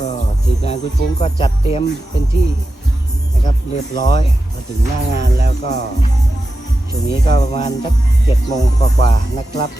ก็ทีมงานคุณฟุ้งก็จัดเตรียมเป็นที่นะครับเรียบร้อยพอถึงหน้างานแล้วก็ช่วงนี้ก็ประมาณสักเจ็ดโมงกว่าๆนะครับ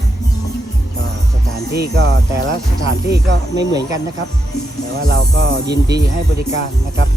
ก็สถานที่ก็แต่ละสถานที่ก็ไม่เหมือนกันนะครับ แต่ว่าเราก็ยินดีให้บริการนะครับ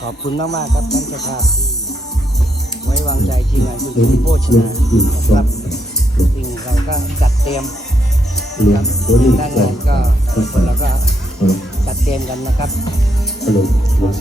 ขอบคุณมากๆครับท่านเจ้าภาพที่ไว้วางใจทีมงานคุณฟุ้งโภชนานะครับซึ่งเราก็จัดเตรียม รวครัมบตัวนี้ด้านในก็แต่ละคนเราก็จัดเตรียมกันนะครับ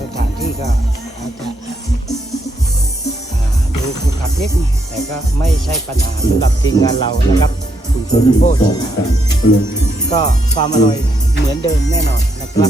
สถานที่ก็อาจจะดูขรุขระนิดแต่ก็ไม่ใช่ปัญหาสำหรับทีมงานเรานะครับคุณโจโบชนะสามก็ความอร่อยเหมือนเดิมแน่นอนนะครับ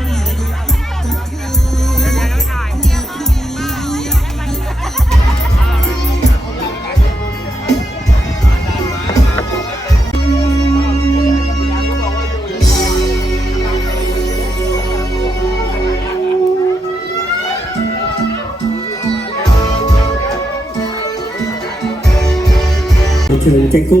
เชิญแกงกุ้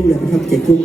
ง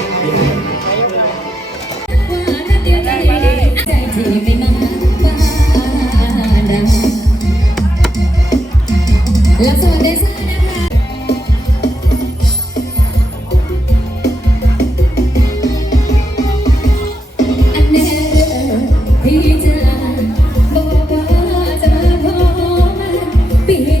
ปี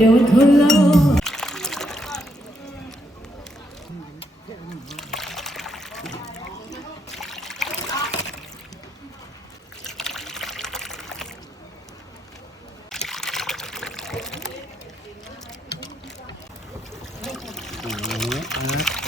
โดนคนโลอย่างนี้นะ